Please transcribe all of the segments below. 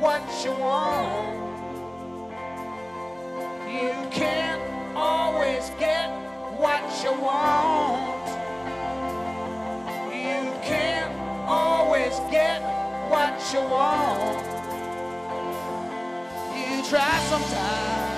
what you want. You can't always get what you want. You can't always get what you want. You try sometimes.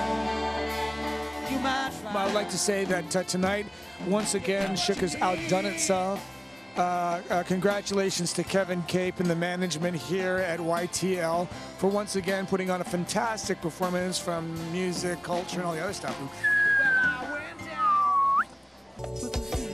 You might. I'd like to say that uh, tonight, once again, has outdone itself. Uh, uh, congratulations to Kevin Cape and the management here at YTL for once again putting on a fantastic performance from music, culture, and all the other stuff.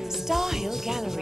Starhill Gallery,